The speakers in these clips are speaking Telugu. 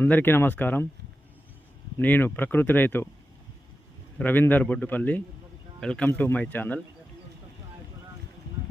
అందరికీ నమస్కారం. నేను ప్రకృతి రైతు Ravinder Boddupalli. Welcome to my channel.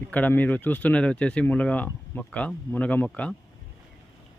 ఇక్కడ మీరు చూస్తున్నది వచ్చేసి మునగ మొక్క మునగ మొక్క.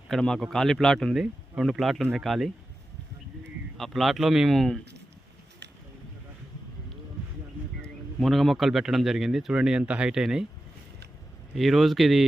ఇక్కడ మాకు ఖాళీ ప్లాట్ ఉంది. రెండు ప్లాట్లు ఉన్నాయి ఖాళీ. ఆ ప్లాట్లో మేము మునగ మొక్కలు పెట్టడం జరిగింది. చూడండి ఎంత హైట్ అయినాయి. ఈ రోజుకి ఇది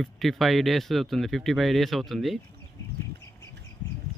ఫిఫ్టీ ఫైవ్ డేస్ అవుతుంది ఫిఫ్టీ ఫైవ్ డేస్ అవుతుంది.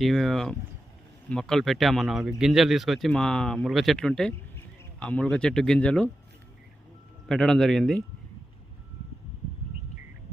ఈ మొక్కలు పెట్టామన్న గింజలు తీసుకొచ్చి మా ములగ చెట్లు ఉంటే ఆ ములగ చెట్టు గింజలు పెట్టడం జరిగింది.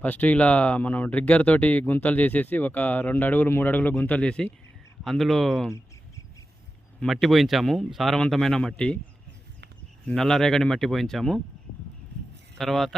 ఫస్ట్ ఇలా మనం డ్రిగ్గర్ తోటి గుంతలు చేసేసి ఒక రెండు అడుగులు మూడు అడుగులు గుంతలు చేసి అందులో మట్టి పోయించాము సారవంతమైన మట్టి నల్లరేగడి మట్టి పోయించాము. తర్వాత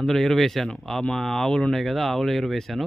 అందులో ఎరువు ఆ మా ఆవులు ఉన్నాయి కదా ఆవులు ఎరువు వేసాను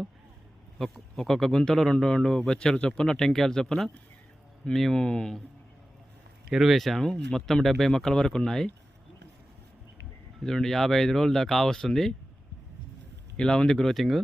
ఒక్కొక్క గుంతలో రెండు రెండు బొచ్చెలు చొప్పున టెంకాయల చొప్పున మేము ఎరువు వేసాము మొత్తం డెబ్బై మొక్కల వరకు ఉన్నాయి. ఇది యాభై ఐదు రోజులు దాకా వస్తుంది. ఇలా ఉంది గ్రోతింగ్.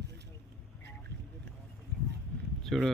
చూడు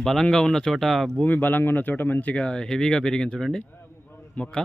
బలంగా ఉన్న చోట భూమి బలంగా ఉన్న చోట మంచిగా హెవీగా పెరిగింది చూడండి మొక్క.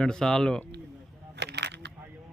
రెండు సార్లు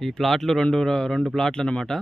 ఈ ప్లాట్లు రెండు రెండు ప్లాట్లు అన్నమాట.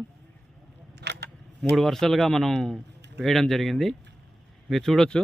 మూడు వరుసలుగా మనం వేయడం జరిగింది. మీరు చూడొచ్చు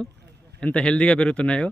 ఎంత హెల్దీగా పెరుగుతున్నాయో.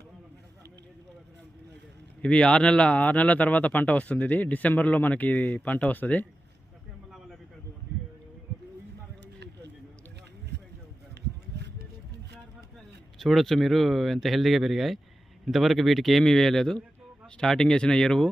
ఇవి ఆరు నెలల ఆరు నెలల తర్వాత పంట వస్తుంది ఇది. డిసెంబర్లో మనకి పంట వస్తుంది. చూడొచ్చు మీరు ఎంత హెల్దీగా పెరిగాయి. ఇంతవరకు వీటికి ఏమీ వేయలేదు. స్టార్టింగ్ వేసిన ఎరువు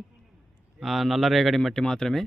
నల్లరేగడి మట్టి మాత్రమే.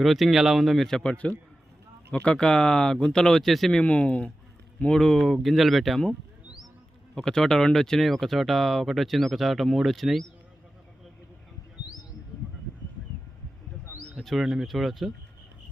గ్రోతింగ్ ఎలా ఉందో మీరు చెప్పచ్చు. ఒక్కొక్క గుంతలో వచ్చేసి మేము మూడు గింజలు పెట్టాము. ఒక చోట రెండు వచ్చినాయి ఒక చోట ఒకటి వచ్చింది ఒక చోట మూడు వచ్చినాయి. చూడండి మీరు చూడవచ్చు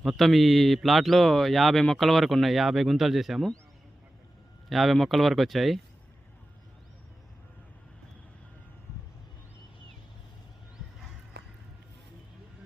మొత్తం ఈ ప్లాట్లో యాభై మొక్కల వరకు ఉన్నాయి యాభై గుంతలు చేసాము యాభై మొక్కల వరకు వచ్చాయి.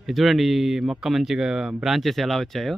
ఇది చూడండి ఈ మొక్క మంచిగా బ్రాంచెస్ ఎలా వచ్చాయో.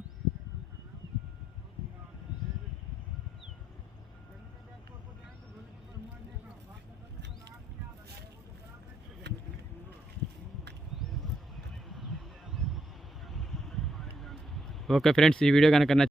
ఓకే ఫ్రెండ్స్ ఈ వీడియో కనుక నచ్చి